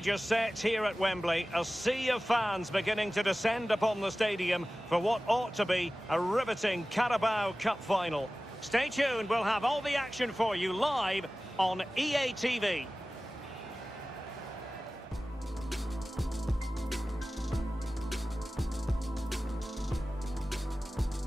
Just set here at Wembley, a sea of fans beginning to descend upon the stadium for what ought to be a riveting Carabao Cup final. Stay tuned, we'll have all the action for you live on EA TV.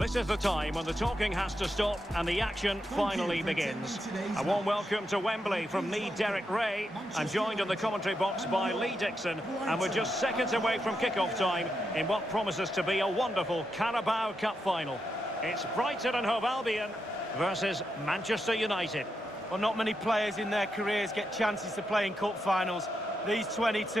This is the time when the talking has to stop and the action finally begins. A warm welcome to Wembley from me, Derek Ray. I'm joined in the commentary box by Lee Dixon, and we're just seconds away from kick-off time in what promises to be a wonderful Carabao Cup final. It's Brighton and Hove Albion versus Manchester United. Well, not many players in their careers get chances to play in cup finals. These 22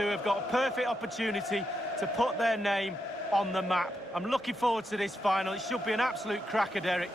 have got a perfect opportunity to put their name on the map. I'm looking forward to this final. It should be an absolute cracker, Derek.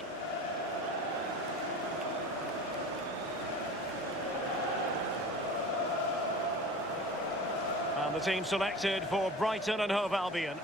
And the team selected for Brighton and Hove Albion.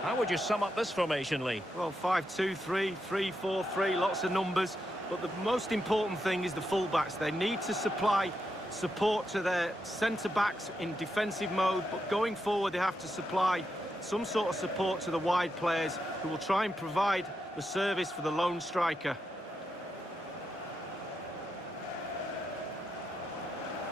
How would you sum up this formation, Lee? Well, 5-2-3, 3-4-3, lots of numbers. But the most important thing is the fullbacks. They need to supply support to their centre-backs in defensive mode, but going forward they have to supply some sort of support to the wide players who will try and provide the service for the lone striker.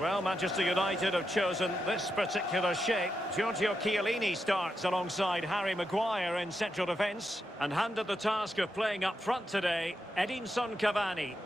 Well, Manchester United have chosen this particular shape. Giorgio Chiellini starts alongside Harry Maguire in central defence and handed the task of playing up front today, Edinson Cavani.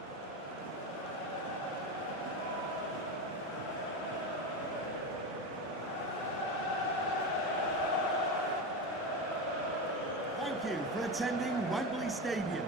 Attending Wembley Stadium.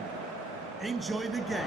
Enjoy the game.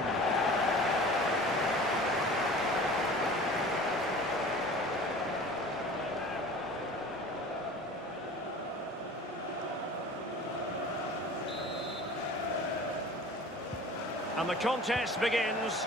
And the contest begins.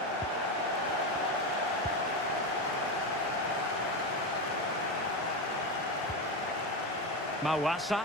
Mawasa.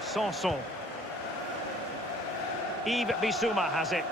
Sanson. Yves Bissouma has it.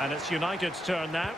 And it's United's turn now.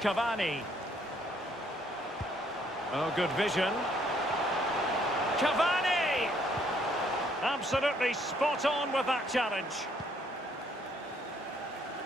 Cavani. Oh, good vision. Cavani! Absolutely spot on with that challenge.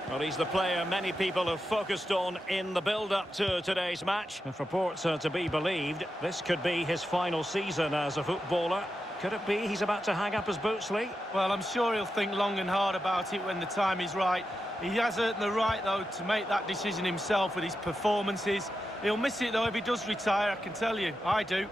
Well, he's the player many people have focused on in the build-up to today's match. If reports are to be believed, this could be his final season as a footballer. Could it be he's about to hang up his boots, Lee? Well, I'm sure he'll think long and hard about it when the time is right. He has earned the right, though, to make that decision himself with his performances. He'll miss it, though, if he does retire, I can tell you. I do.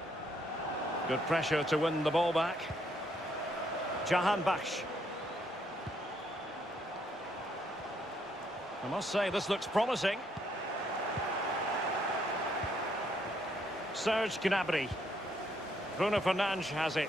Good pressure to win the ball back. Jahanbakhsh. I must say, this looks promising. Serge Gnabry. Bruno Fernandes has it.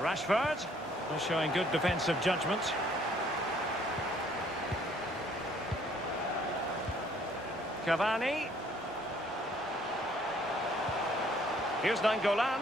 Rashford. They're showing good defensive judgment. Cavani. Here's Nainggolan.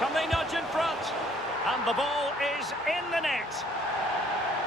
Can they nudge in front? And the ball is in the net.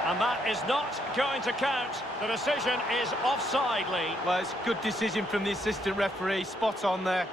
And that is not going to count. The decision is offside, Lee. Well, it's good decision from the assistant referee. Spot on there.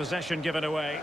Possession given away.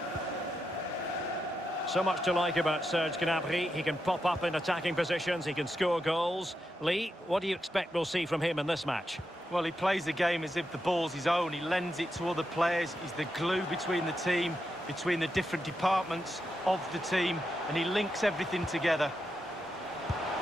So much to like about Serge Gnabry. He can pop up in attacking positions, he can score goals. Lee, what do you expect we'll see from him in this match? Well, he plays the game as if the ball's his own. He lends it to other players. He's the glue between the team, between the different departments of the team, and he links everything together.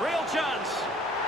Real chance.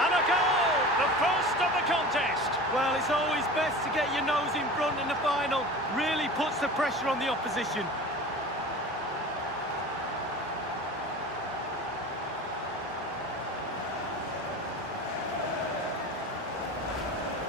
And a goal! The first of the contest. Well, it's always best to get your nose in front in the final. Really puts the pressure on the opposition.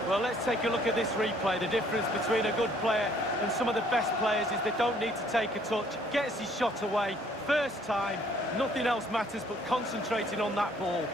Well, let's take a look at this replay. The difference between a good player and some of the best players is they don't need to take a touch, gets his shot away, first time, nothing else matters but concentrating on that ball.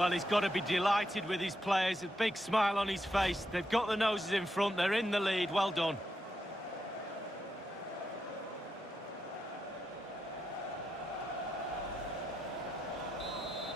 Well, he's got to be delighted with his players, a big smile on his face. They've got the noses in front, they're in the lead, well done.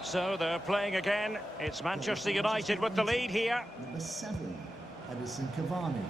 So they're playing again. It's Manchester United with the lead here. Number seven, Edinson Cavani.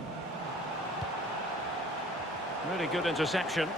Really good interception.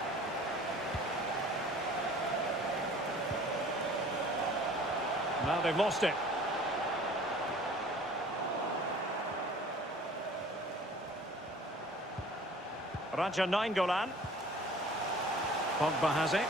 Now they've lost it. Radja Nainggolan. Pogba has it.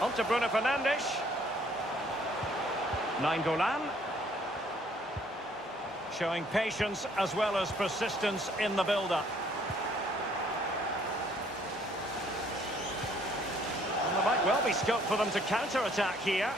On to Bruno Fernandes. Nainggolan. Showing patience as well as persistence in the build-up. And there might well be scope for them to counter-attack here.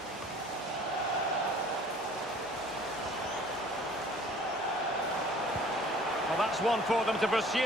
Well, that's one for them to pursue.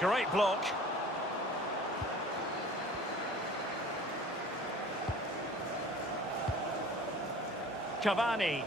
Great block. Cavani.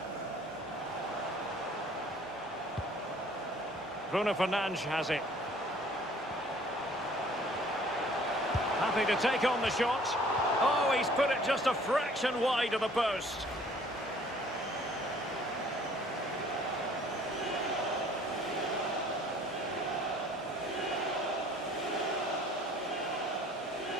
Bruno Fernandes has it. To take on the shot. Oh, he's put it just a fraction wide of the post.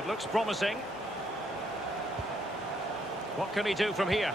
It looks promising. What can he do from here?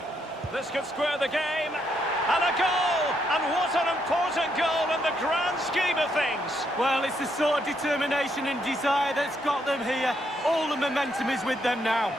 This could square the game. And a goal! And what an important goal in the grand scheme of things. Well, it's the sort of determination and desire that's got them here. All the momentum is with them now.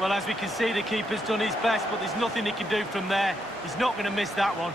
Well, as we can see, the keeper's done his best, but there's nothing he can do from there. He's not going to miss that one.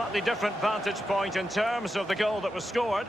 Slightly different vantage point in terms of the goal that was scored.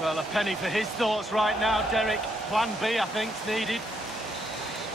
Well, a penny for his thoughts right now, Derek. Plan B, I think, is needed.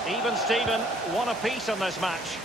Even Steven, one apiece in this match.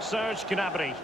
Serge Gnabry.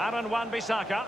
Aaron Wan-Bissaka.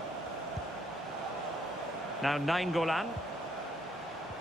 Now Nainggolan.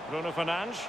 Bruno Fernandes.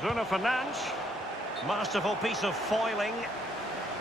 Bruno Fernandes. Masterful piece of foiling.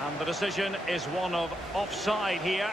And the decision is one of offside here.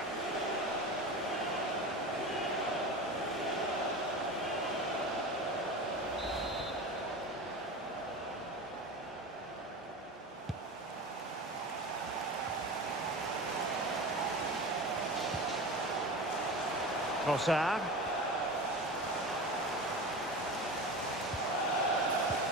Trossard.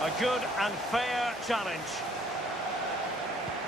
A good and fair challenge.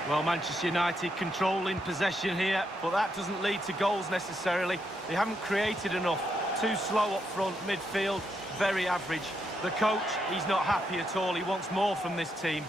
Well, Manchester United controlling possession here, but that doesn't lead to goals necessarily. They haven't created enough. Too slow up front, midfield, very average. The coach, he's not happy at all. He wants more from this team.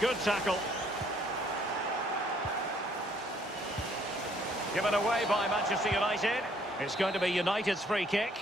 Good tackle. Given away by Manchester United. It's going to be United's free kick.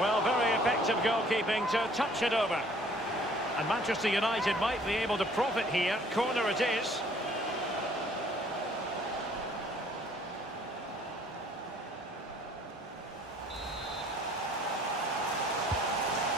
Well, very effective goalkeeping to touch it over. And Manchester United might be able to profit here. Corner it is.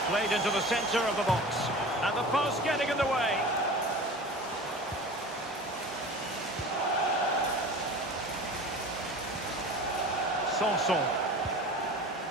Played into the centre of the box. Sanson.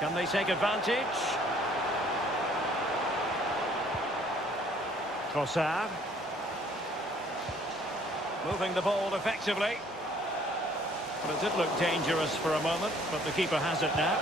Can they take advantage? Trossard. Moving the ball effectively. But it did look dangerous for a moment, but the keeper has it now.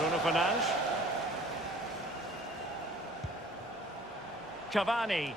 Bruno Fernandes. Cavani.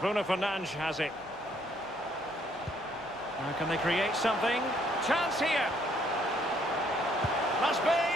Bruno Fernandes has it. Now can they create something? Chance here. Must be.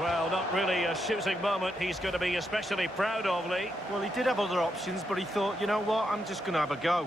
Well, not really a shooting moment he's going to be especially proud of, Lee. Well, he did have other options, but he thought, you know what, I'm just going to have a go.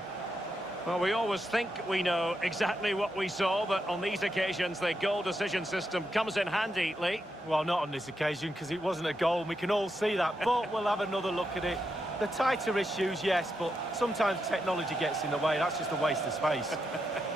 Well, we always think we know exactly what we saw, but on these occasions, the goal decision system comes in handy, Lee. Well, not on this occasion, because it wasn't a goal, and we can all see that, but we'll have another look at it. The tighter issues, yes, but sometimes technology gets in the way. That's just a waste of space.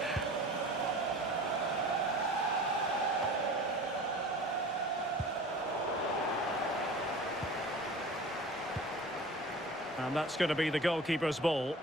And that's going to be the goalkeeper's ball.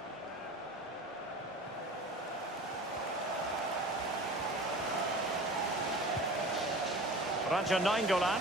Radja Nainggolan.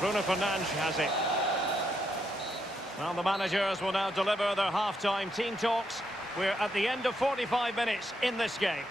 Bruno Fernandes has it. Well, the managers will now deliver their half-time team talks. We're at the end of 45 minutes in this game.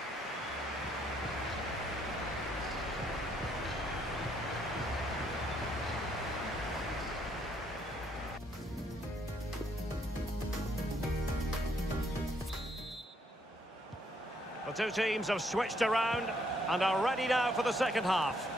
Two teams have switched around and are ready now for the second half.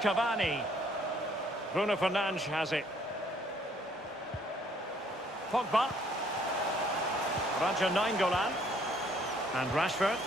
Cavani. Bruno Fernandes has it. Pogba. Radja Nainggolan. And Rashford.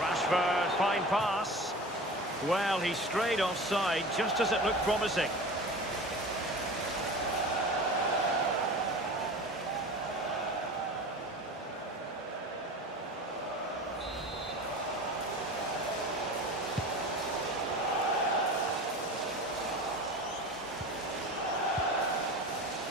Rashford, fine pass. Well, he strayed offside just as it looked promising.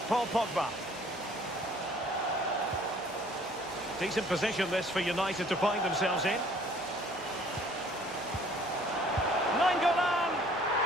Paul Pogba. Decent position this for United to find themselves in.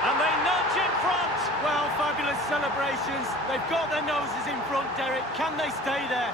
And they nudge in front! well, fabulous celebrations. They've got their noses in front, Derek. Can they stay there?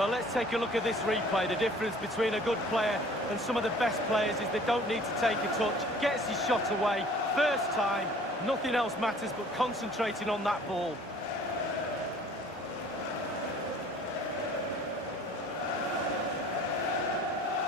Well, let's take a look at this replay. The difference between a good player and some of the best players is they don't need to take a touch, gets his shot away, first time, nothing else matters but concentrating on that ball.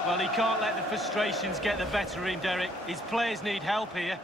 Well, he can't let the frustrations get the better of him, Derek. His players need help here.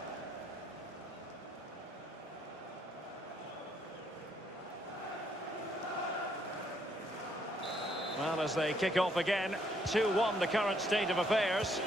Well, as they kick off again, 2-1 the current state of affairs.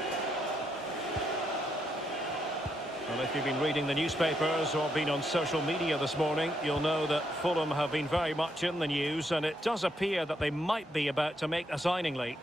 Well, if you've been reading the newspapers or been on social media this morning, you'll know that Fulham have been very much in the news, and it does appear that they might be about to make a signing, Lee.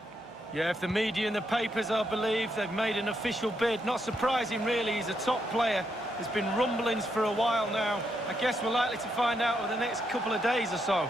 Yeah, if the media and the papers are believed, they've made an official bid. Not surprising, really. He's a top player. There's been rumblings for a while now. I guess we're likely to find out over the next couple of days or so.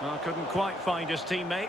Couldn't quite find his teammate.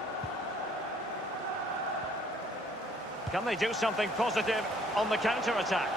Can they do something positive on the counter-attack?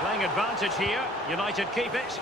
Playing advantage here. United keep it.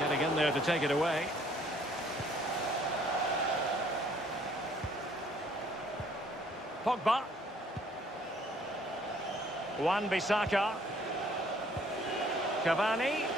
Getting in there to take it away. Pogba. Wan-Bissaka. Cavani.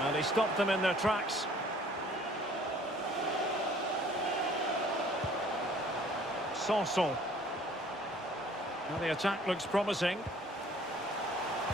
And he stopped them in their tracks. Sanson. Now the attack looks promising.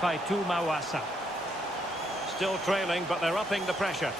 Faitu Mawasa. Still trailing, but they're upping the pressure.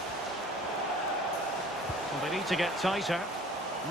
Well, they need to get tighter.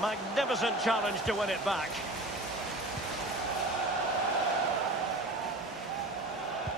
Magnificent challenge to win it back.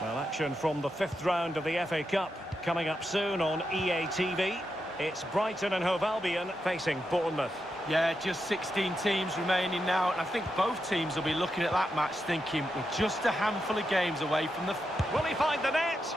Well, action from the fifth round of the FA Cup coming up soon on EA TV. It's Brighton and Hove Albion facing Bournemouth. Yeah, just 16 teams remaining now, and I think both teams will be looking at that match thinking we're just a handful of games away from the... Will he find the net?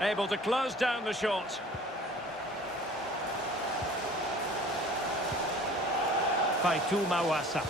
Able to close down the shot. Faitou Mawasa.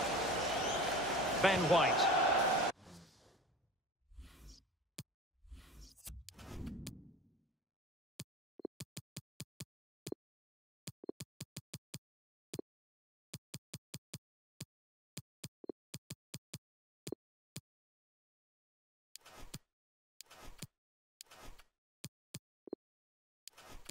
Ben White.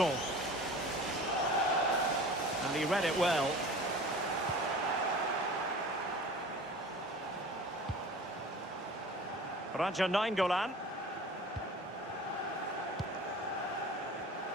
And he read it well. Radja Nainggolan.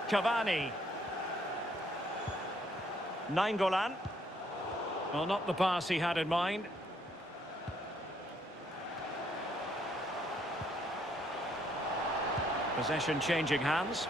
Cavani. Nainggolan. Well, not the pass he had in mind. Possession changing hands.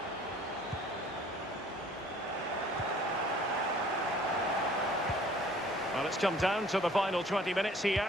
It's come down to the final 20 minutes here.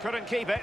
Couldn't keep it.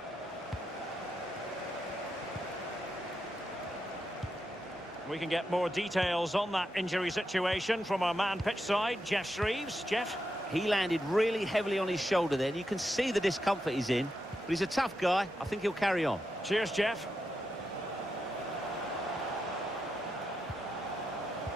We can get more details on that injury situation from our man pitch side, Geoff Shreeves. Geoff? He landed really heavily on his shoulder then. You can see the discomfort he's in. But he's a tough guy. I think he'll carry on. Cheers, Geoff.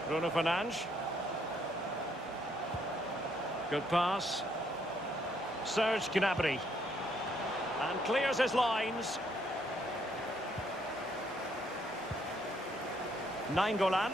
Bruno Fernandes. Good pass. Serge Gnabry. And clears his lines. Nainggolan.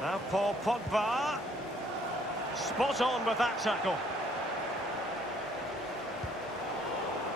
Now Paul Pogba. Spot on with that tackle.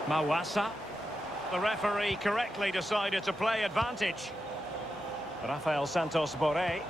Mawasa. The referee correctly decided to play advantage. Rafael Santos Borré.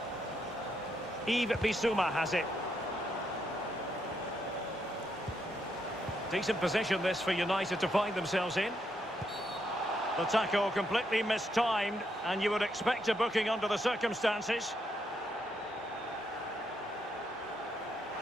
Yves Bissouma has it. Decent position this for United to find themselves in. The tackle completely mistimed, and you would expect a booking under the circumstances.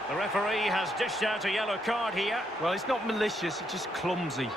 The referee has dished out a yellow card here. Well, it's not malicious, it's just clumsy.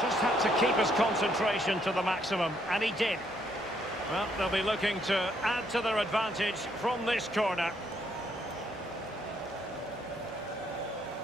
Just had to keep his concentration to the maximum, and he did. Well, they'll be looking to add to their advantage from this corner.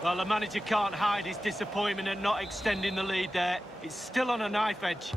Well, the manager can't hide his disappointment at not extending the lead there. It's still on a knife edge.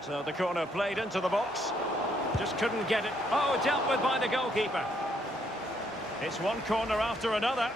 So the corner played into the box. Just couldn't get it. Oh, dealt with by the goalkeeper. It's one corner after another.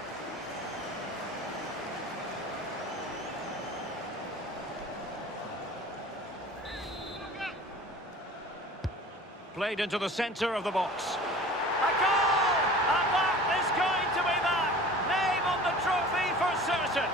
Played into the centre of the box. A goal! And that is going to be that! Name on the trophy for certain!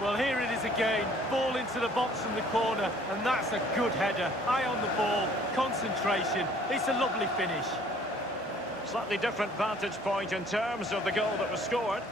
Well, here it is again. Ball into the box from the corner, and that's a good header. Eye on the ball, concentration. It's a lovely finish. Slightly different vantage point in terms of the goal that was scored.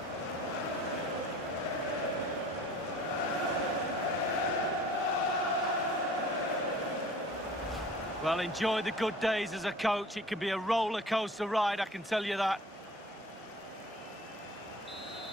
Well, enjoy the good days as a coach. It can be a roller coaster ride, I can tell you that.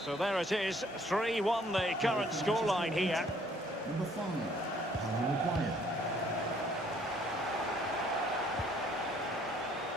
So there it is, 3-1 the current scoreline here. Number five,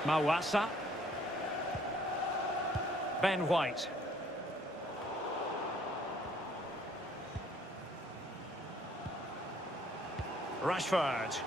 Mawasa. Ben White. Rashford.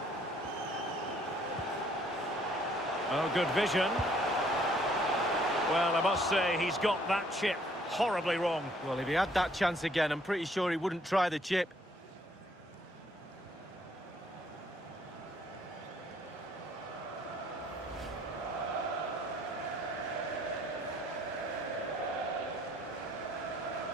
Oh, good vision. Well, I must say, he's got that chip horribly wrong. Well, if he had that chance again, I'm pretty sure he wouldn't try the chip.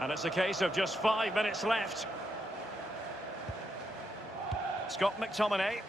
And it's a case of just five minutes left. Scott McTominay.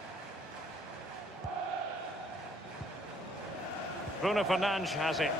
Bruno Fernandes has it.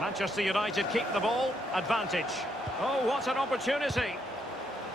Manchester United keep the ball. Advantage. Oh, what an opportunity.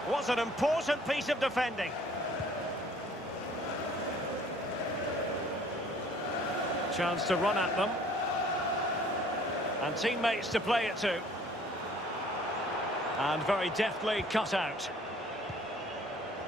What an important piece of defending. Chance to run at them. And teammates to play it to. And very deftly cut out.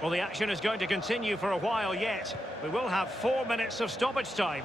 Well, the action is going to continue for a while yet. We will have four minutes of stoppage time.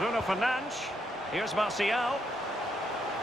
Bruno Fernandes. Here's Martial.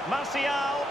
Martial.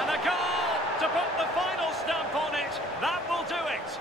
And a goal to put the final stamp on it. That will do it.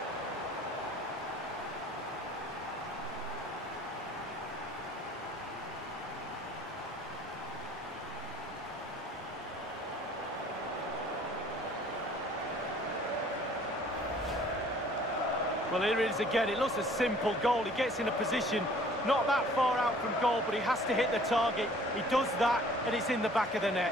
Well, here it is again. It looks a simple goal. He gets in a position not that far out from goal, but he has to hit the target. He does that, and it's in the back of the net.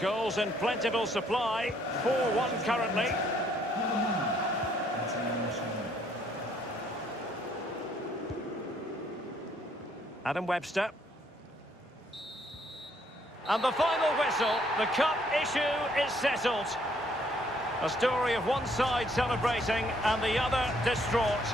Goals in plentiful supply. 4-1 currently. Adam Webster. And the final whistle, the cup issue is settled. A story of one side celebrating and the other distraught.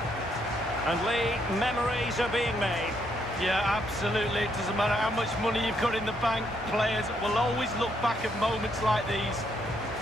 And Lee, memories are being made. Yeah, absolutely. It doesn't matter how much money you've got in the bank. Players will always look back at moments like these.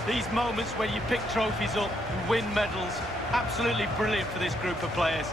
These moments where you pick trophies up, win medals. Absolutely brilliant for this group of players.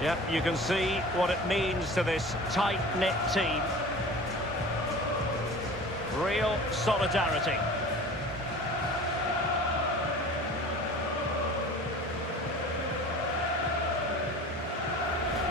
Yep, you can see what it means to this tight-knit team. Real solidarity.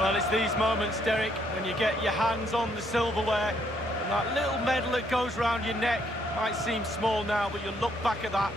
Well, it's these moments, Derek, when you get your hands on the silverware and that little medal that goes around your neck might seem small now, but you look back at that,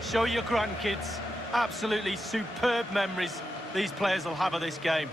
show your grandkids. Absolutely superb memories these players will have of this game.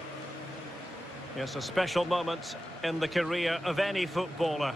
Yes, a special moment in the career of any footballer.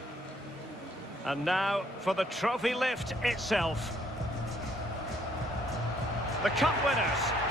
And now for the trophy lift itself. The cup winners.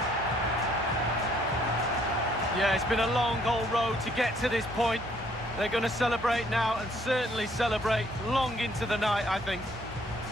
Yeah, it's been a long old road to get to this point. They're going to celebrate now and certainly celebrate long into the night, I think.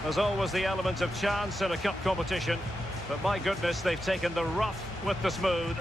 There's always the element of chance in a cup competition. But my goodness, they've taken the rough with the smooth.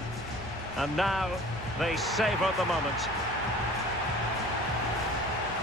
And now they savour the moment.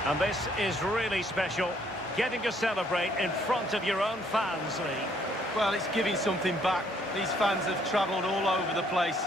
And this is really special. Getting to celebrate in front of your own fans, Lee. Well, it's giving something back. These fans have travelled all over the place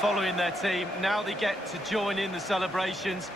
following their team. Now they get to join in the celebrations,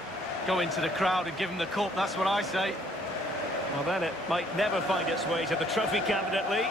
go into the crowd and give them the cup. That's what I say. Well, then it might never find its way to the trophy cabinet, Lee.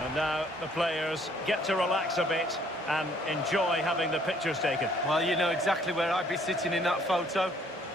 And now the players get to relax a bit and enjoy having the pictures taken. Well, you know exactly where I'd be sitting in that photo,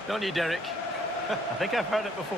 don't you, Derek? I think I've heard it before.